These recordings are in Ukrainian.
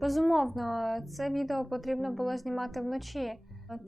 Безумовно, це відео потрібно було знімати вночі.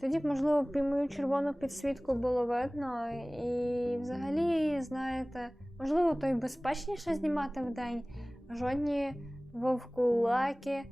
Тоді б, можливо, і мою червону підсвітку було видно. І взагалі, знаєте, можливо, то й безпечніше знімати вдень. Жодні вовкулаки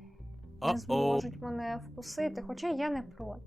не зможуть мене вкусити, хоча я не проти.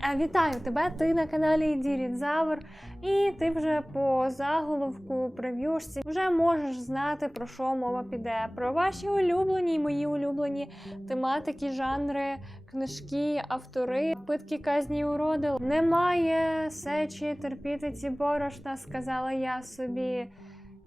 А, Вітаю тебе! Ти на каналі Дірідзавр, і ти вже по заголовку прев'юшці вже можеш знати про що мова піде. Про ваші улюблені і мої улюблені тематики, жанри, книжки, автори, питки казні і уроди. Немає сечі терпіти ці борошна, сказала я собі.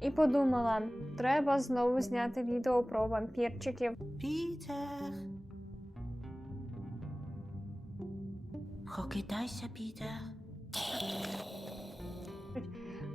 І подумала, треба знову зняти відео про вампірчиків. Пітер. Прокидайся, Пітер.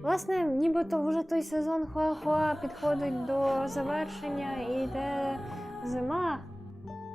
Власне, нібито вже той сезон Хуахуа підходить до завершення і йде зима.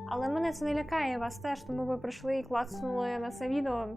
Але мене це не лякає вас теж, тому ви прийшли і клацнули на це відео.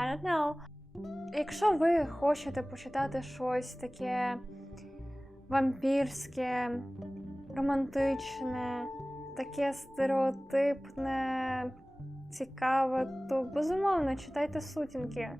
I don't know. Якщо ви хочете почитати щось таке вампірське, романтичне, таке стереотипне, цікаве, то безумовно читайте сутінки.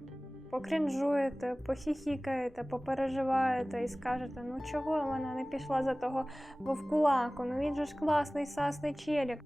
Покрінжуєте, похіхікаєте, попереживаєте і скажете, ну чого вона не пішла за того вовкулаку, ну він же ж класний сасний челік.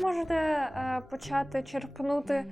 Можете е, почати черпнути е,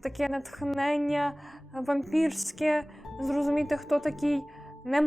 таке натхнення вампірське, зрозуміти, хто такий не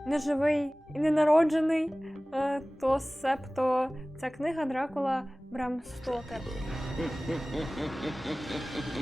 мертвий, не живий і не народжений. Е, то себто ця книга Дракула Брам Стокер.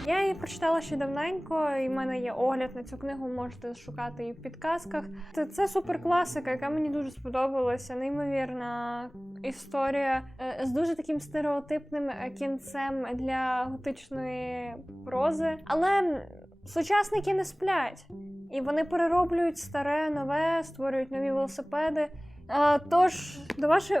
Я її прочитала ще давненько, і в мене є огляд на цю книгу, можете шукати її в підказках. Це, це суперкласика, яка мені дуже сподобалася. Неймовірна історія е, з дуже таким стереотипним кінцем для готичної прози. Але сучасники не сплять, і вони перероблюють старе, нове, створюють нові велосипеди. Е, Тож, до вашої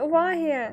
уваги,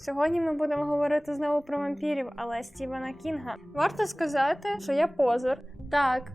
Сьогодні ми будемо говорити знову про вампірів, але Стівена Кінга. Варто сказати, що я позор. Так.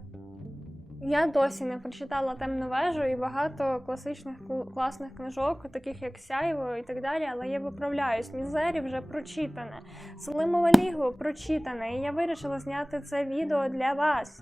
Я досі не прочитала темну вежу і багато класичних класних книжок, таких як Сяйво і так далі, але я виправляюсь. Мізері вже прочитане. Слимове ліго прочитане. І я вирішила зняти це відео для вас.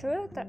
Чуєте?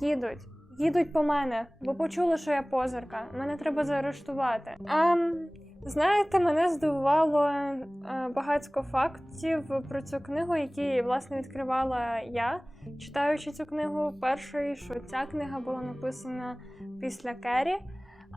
Їдуть. Їдуть по мене, бо почули, що я позирка. Мене треба заарештувати. Ам, знаєте, мене здивувало е, багатько фактів про цю книгу, які власне відкривала я, читаючи цю книгу. Перший, що ця книга була написана після Керрі.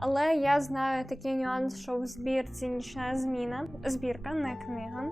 Але я знаю такий нюанс, що в збірці нічна зміна, збірка, не книга,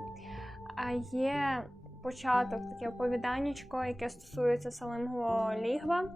а є початок, таке оповіданнячко, яке стосується Салемго Лігва.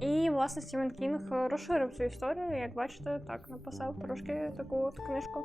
І, власне, Стівен Кінг розширив цю історію, як бачите, так написав трошки таку от книжку.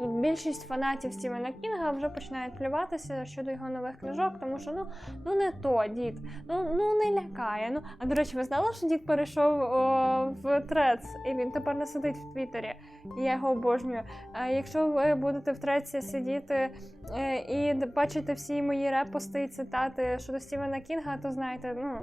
Більшість фанатів Стівена Кінга вже починають плюватися щодо його нових книжок, тому що ну, ну не то, дід, ну, ну не лякає. Ну, а до речі, ви знали, що дід перейшов о, в трец, і він тепер не сидить в Твіттері. Я його обожнюю. А якщо ви будете в треці сидіти е, і бачите всі мої репости і цитати щодо Стівена Кінга, то знаєте, ну.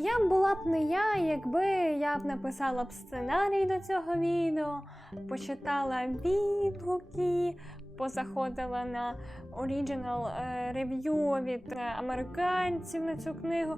Я була б не я, якби я б написала б сценарій до цього відео, почитала відгуки, позаходила на оригінал рев'ю від е, американців на цю книгу.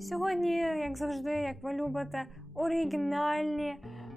Сьогодні, як завжди, як ви любите, оригінальні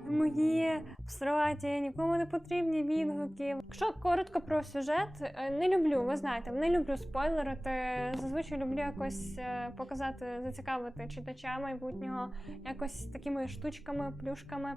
мої всраті, нікому не потрібні відгуки. Якщо коротко про сюжет, е, не люблю, ви знаєте, не люблю спойлерити. Зазвичай люблю якось е, показати, зацікавити читача майбутнього якось такими штучками, плюшками,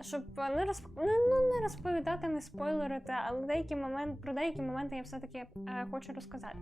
щоб не розп... ну, ну, не розповідати, не спойлерити, але деякі момент, про деякі моменти я все-таки е, хочу розказати.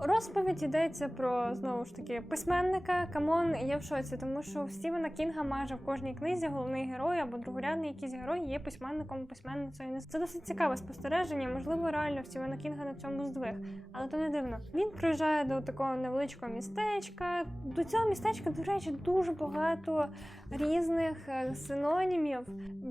Розповідь йдеться про знову ж таки письменника. Камон, я в шоці, тому що в Стівена Кінга майже в кожній книзі головний герой або другорядний якийсь герой є письменником, письменницею. Це досить цікаве спостереження. Можливо, реально Стівена Кінга на цьому здвиг, але то не дивно. Він приїжджає до такого невеличкого містечка. До цього містечка, до речі, дуже багато різних е, синонімів.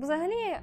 Взагалі,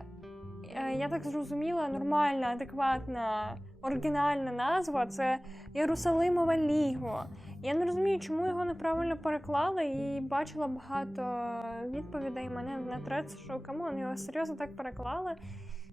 е, я так зрозуміла, нормальна, адекватна, оригінальна назва це Єрусалимове ліго. Я не розумію, чому його неправильно переклали, і бачила багато відповідей мене на трец, що камон, його серйозно так переклали.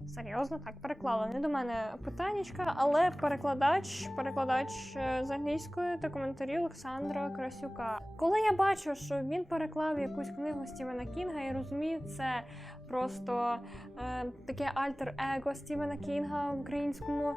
Серйозно так переклали. Не до мене питаннячка, але перекладач, перекладач е, з англійської та коментарі Олександра Красюка. Коли я бачу, що він переклав якусь книгу Стівена Кінга, я розумію, це просто е, таке альтер-его Стівена Кінга в українському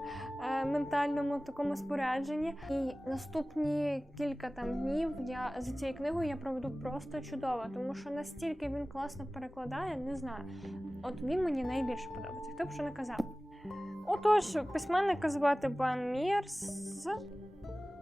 е, ментальному такому спорядженні. І наступні кілька там днів я за цією книгою я проведу просто чудово, тому що настільки він класно перекладає, не знаю. От він мені найбільше подобається. Хто б що не казав. Отож, письменника звати Бан Мірс.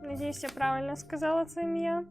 Надіюсь, я правильно сказала це ім'я.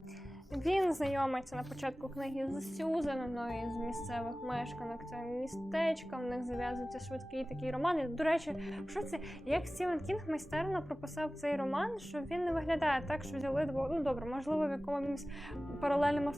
Він знайомиться на початку книги з Сюзан, одною з місцевих мешканок цього містечка. В них зав'язується швидкий такий роман. І, до речі, що це як Стівен Кінг майстерно прописав цей роман, що він не виглядає так, що взяли двох. Ну добре, можливо, в якомусь паралельному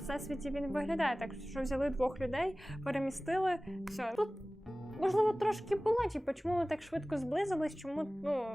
всесвіті він виглядає так, що взяли двох людей, перемістили. Все. Тут можливо трошки було, типу, чому ми так швидко зблизились, чому ну.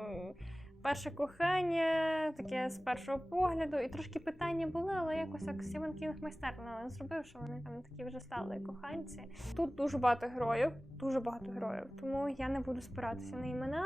Перше кохання, таке з першого погляду, і трошки питання були, але якось так Стівен Кінг майстерно зробив, що вони там такі вже стали коханці. Тут дуже багато героїв, дуже багато героїв, тому я не буду спиратися на імена.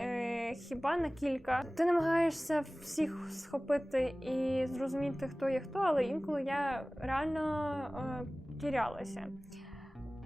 Е, хіба на кілька. Ти намагаєшся всіх схопити і зрозуміти, хто є хто, але інколи я реально е, тірялася.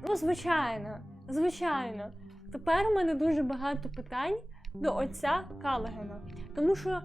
Ну, звичайно, звичайно. Тепер у мене дуже багато питань до отця Калагена. Тому що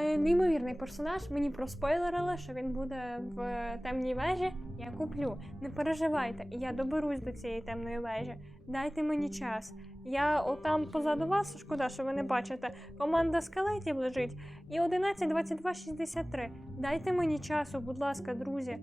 е, неймовірний персонаж мені проспойлерили, що він буде в темній вежі. Я куплю. Не переживайте, я доберусь до цієї темної вежі. Дайте мені час. Я отам позаду вас, шкода, що ви не бачите. Команда скелетів лежить. І 11, 22, 63. Дайте мені часу, будь ласка, друзі.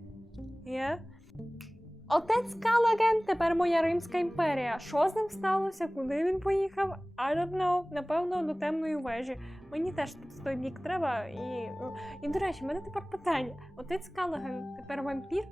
Є? Отець Калаген, тепер моя Римська імперія. Що з ним сталося? Куди він поїхав? I don't know. Напевно, до темної вежі. Мені теж тут в той бік треба. І, ну, і до речі, в мене тепер питання. Отець Калаген тепер вампір?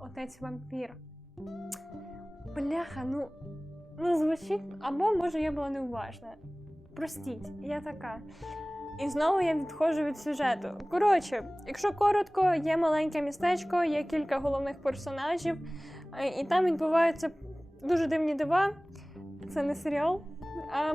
Отець вампір. Бляха, ну, ну звучить, або може я була неуважна. Простіть, я така. І знову я відходжу від сюжету. Коротше, якщо коротко, є маленьке містечко, є кілька головних персонажів, і там відбуваються дуже дивні дива. Це не серіал.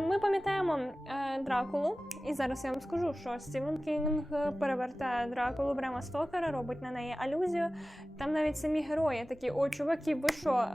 Ми пам'ятаємо е, Дракулу, і зараз я вам скажу, що Стівен Кінг перевертає Дракулу Брема Стокера, робить на неї алюзію. Там навіть самі герої такі: о, чуваки, ви що, е,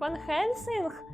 Ван Хельсинг?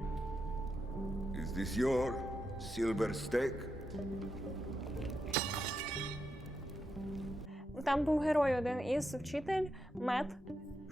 Is this your silver steak? Там був герой один із вчитель Мет.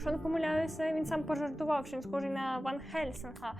Якщо не помиляюся, він сам пожартував, що він схожий на Ван Хельсинга.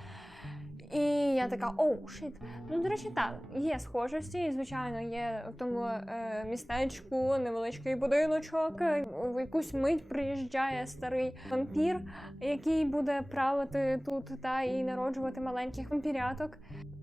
І я така, оу, шит. Ну, до речі, так, є схожості, і, звичайно, є в тому е, містечку невеличкий будиночок. Е, В якусь мить приїжджає старий вампір, який буде правити тут та і народжувати маленьких вампіряток.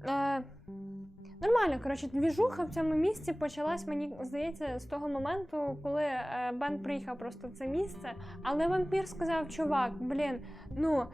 Е, Нормально, коротше, двіжуха в цьому місці почалась, мені здається, з того моменту, коли е, Бен приїхав просто в це місце. Але вампір сказав: чувак, блін, ну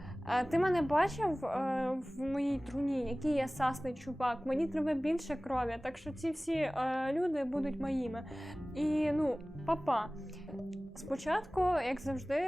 ти мене бачив е, в моїй труні, який я сасний чувак. Мені треба більше крові, так що ці всі е, люди будуть моїми. І ну, папа. Спочатку, як завжди,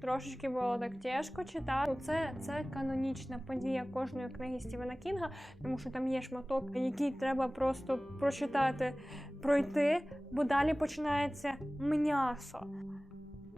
трошечки було так тяжко читати. Це, це канонічна подія кожної книги Стівена Кінга, тому що там є шматок, який треба просто прочитати, пройти, бо далі починається м'ясо.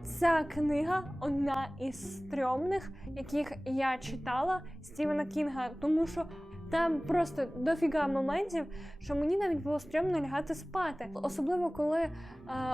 Ця книга одна із стрьомних, яких я читала Стівена Кінга, тому що там просто дофіга моментів, що мені навіть було стрьомно лягати спати. Особливо коли е,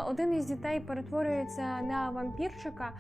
один із дітей перетворюється на вампірчика,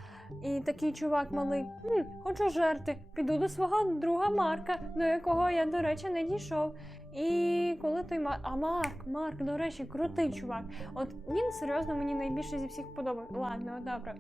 і такий чувак малий, «Хм, хочу жерти, піду до свого друга Марка, до якого я, до речі, не дійшов. І коли той Марк, а Марк, Марк, до речі, крутий чувак. От він серйозно мені найбільше зі всіх подобав. Ладно, добре.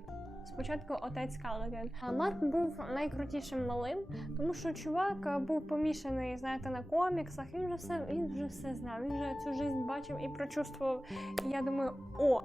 Спочатку отець Калаген. А Марк був найкрутішим малим, тому що чувак був помішаний, знаєте, на коміксах. Він вже все, він вже все знав. Він вже цю жизнь бачив і прочувствував. І я думаю, о.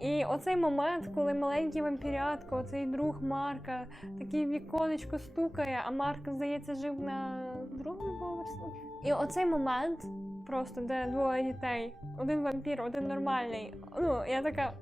І оцей момент, коли маленький вампірятко, оцей друг Марка, такий віконечко стукає, а Марк, здається, жив на другому поверсі. І оцей момент, просто де двоє дітей, один вампір, один нормальний. Ну, я така,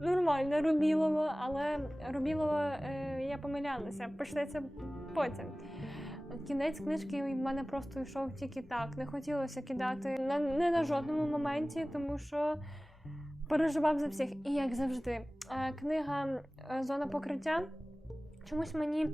нормальне Рубілово, але Рубілово е, я помилялася. Почнеться потім. Кінець книжки в мене просто йшов тільки так. Не хотілося кидати на, не на жодному моменті, тому що переживав за всіх. І як завжди, е, книга е, Зона покриття чомусь мені е,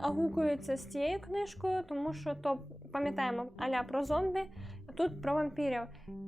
агукується з цією книжкою, тому що то пам'ятаємо аля про зомбі, а тут про вампірів.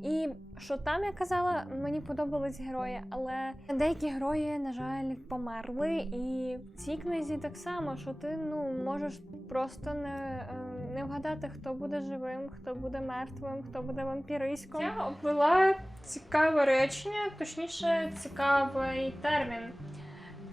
І що там я казала, мені подобались герої, але деякі герої, на жаль, померли. І в цій книзі так само, що ти ну можеш просто не, е, не вгадати, хто буде живим, хто буде мертвим, хто буде вампіриськом. Я обвела цікаве речення, точніше, цікавий термін.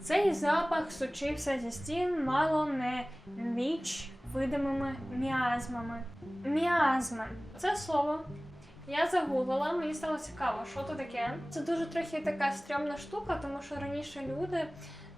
Цей запах сочився зі стін мало не віч видимими міазмами. Міазми це слово. Я загуглила, мені стало цікаво, що то таке. Це дуже трохи така стрьомна штука, тому що раніше люди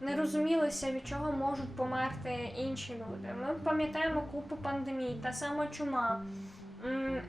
не розумілися, від чого можуть померти інші люди. Ми пам'ятаємо купу пандемій, та сама чума.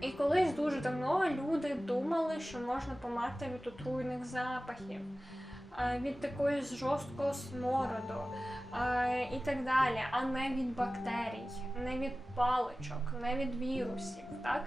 І колись дуже давно люди думали, що можна померти від отруйних запахів, від такої жорсткого смороду і так далі, а не від бактерій, не від паличок, не від вірусів. Так?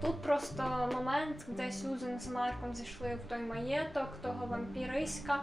Тут просто момент, де Сюзен з Марком зійшли в той маєток, того вампіриська.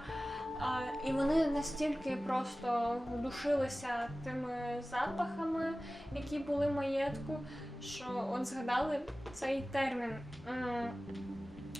І вони настільки просто душилися тими запахами, які були в маєтку, що от згадали цей термін.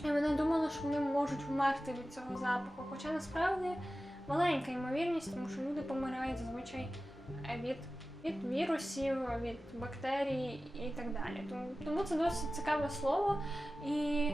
І вони думали, що вони можуть вмерти від цього запаху. Хоча насправді маленька ймовірність, тому що люди помирають зазвичай від, від вірусів, від бактерій і так далі. Тому, це досить цікаве слово. І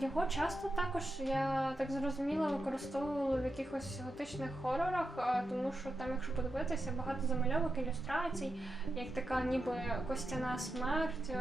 його часто також, я так зрозуміла, використовували в якихось готичних хорорах, тому що там, якщо подивитися, багато замальовок, ілюстрацій, як така ніби костяна смерть,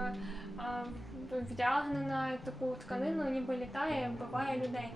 вдягнена таку тканину, ніби літає вбиває людей.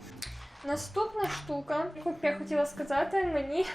Наступна штука, яку б я хотіла сказати, мені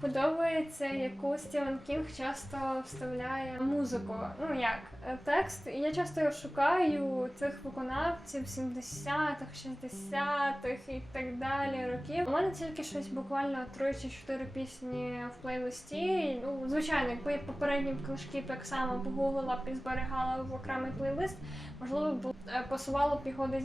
подобається, яку Стівен Кінг часто вставляє музику. Ну як е, текст. Я часто шукаю цих виконавців 70-х, 60-х і так далі років. У мене тільки щось буквально 3 чи 4 пісні в плейлисті. Ну, звичайно, якби попередні книжки так само погуглила і зберігала в окремий плейлист, можливо, б е, посувало б його десь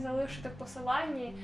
залишити в посиланні.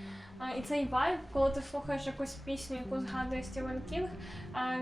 І цей вайб, коли ти слухаєш якусь пісню, яку згадує Стівен Кінг,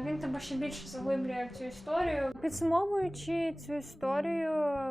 він тебе ще більше заглиблює в цю історію. Підсумовуючи цю історію,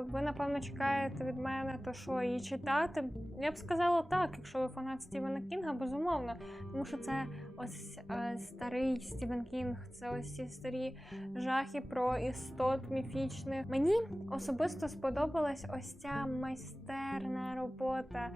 ви напевно чекаєте від мене, то що її читати. Я б сказала так, якщо ви фанат Стівена Кінга, безумовно, тому що це ось е, старий Стівен Кінг, це ось ці старі жахи про істот міфічних. Мені особисто сподобалась ось ця майстерна робота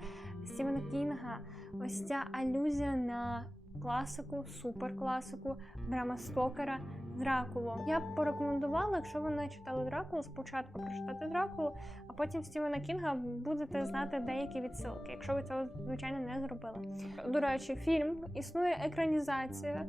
Стівена Кінга. Ось ця алюзія на класику, суперкласику Брама Стокера Дракулу. Я б порекомендувала, якщо ви не читали Дракулу, спочатку прочитати Дракулу, а потім Стівена Кінга будете знати деякі відсилки, якщо ви цього звичайно не зробили. До речі, фільм існує екранізація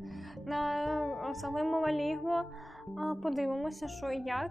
на Салимова Лігво. Подивимося, що і як.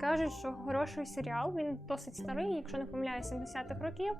Кажуть, що хороший серіал, він досить старий, якщо не помиляюсь, 70-х років.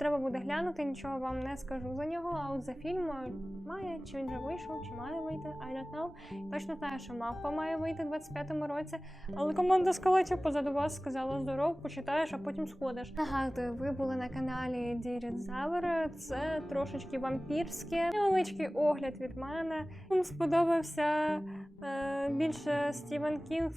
Треба буде глянути, нічого вам не скажу за нього. А от за фільм е, має, чи він вже вийшов, чи має вийти, I don't know. Точно знаю, що мавпа має вийти в 25-му році. Але команда скелетів позаду вас сказала здоров, почитаєш, а потім сходиш. Нагадую, ви були на каналі Дірідзавр. Це трошечки вампірське. Невеличкий огляд від мене. Вам сподобався е, більше Стівен Кінг,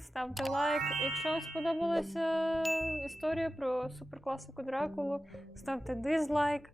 ставте лайк. Якщо вам сподобалася історія про суперкласику Дракулу, ставте дизлайк.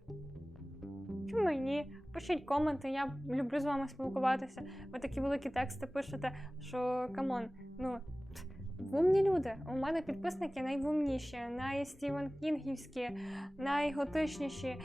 Чому і ні? Пишіть коменти, я люблю з вами спілкуватися. Ви такі великі тексти пишете, що камон, ну. Вумні люди. У мене підписники найвумніші, найстівен Кінгівські, найготичніші,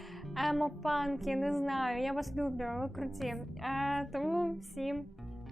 емо-панки, не знаю. Я вас люблю, ви круті. Е, тому всім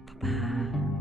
па-па!